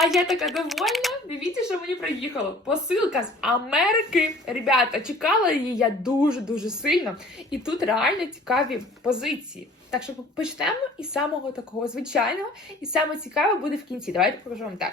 А я така довольна. Дивіться, що мені приїхало. Посилка з Америки. Ребята, чекала її я дуже-дуже сильно. І тут реально цікаві позиції. Так що почнемо із самого такого звичайного, і саме цікаве буде в кінці. Давайте покажу вам так.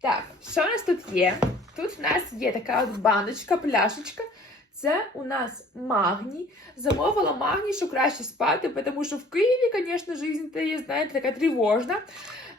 Так, що у нас тут є? Тут в нас є така от баночка, пляшечка. Це у нас магній. Замовила магній, що краще спати, тому що в Києві, звісно, життя знаєте, така тривожна.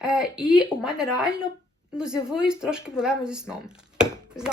Е, і у мене реально ну, з'явились трошки проблеми зі сном.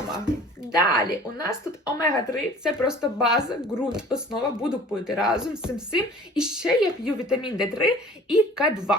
Магній. Далі, у нас тут омега-3, це просто база, ґрунт, основа, буду пити разом з цим всім. І ще я п'ю вітамін D3 і К2.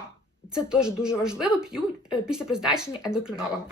Це теж дуже важливо, п'ю е, після призначення ендокринолога.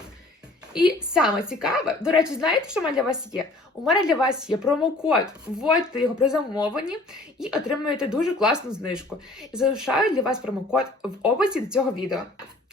І саме цікаве, до речі, знаєте, що в мене для вас є? У мене для вас є промокод. Вводьте його при замовленні і отримуєте дуже класну знижку. Залишаю для вас промокод в описі до цього відео.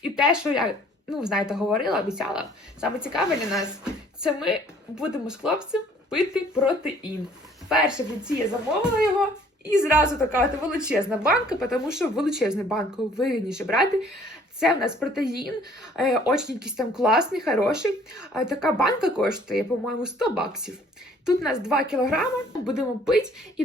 І те, що я, ну, знаєте, говорила, обіцяла, саме цікаве для нас, це ми будемо з хлопцем пити протеїн. Перше в житті я замовила його. І зразу така величезна банка, тому що величезну банку вигідніше брати. Це в нас протеїн, е, очень якийсь там класний, хороший. Е, така банка коштує, по-моєму, 100 баксів. Тут у нас 2 кілограми. Будемо пити і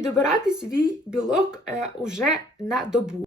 добирати свій білок е, уже на добу.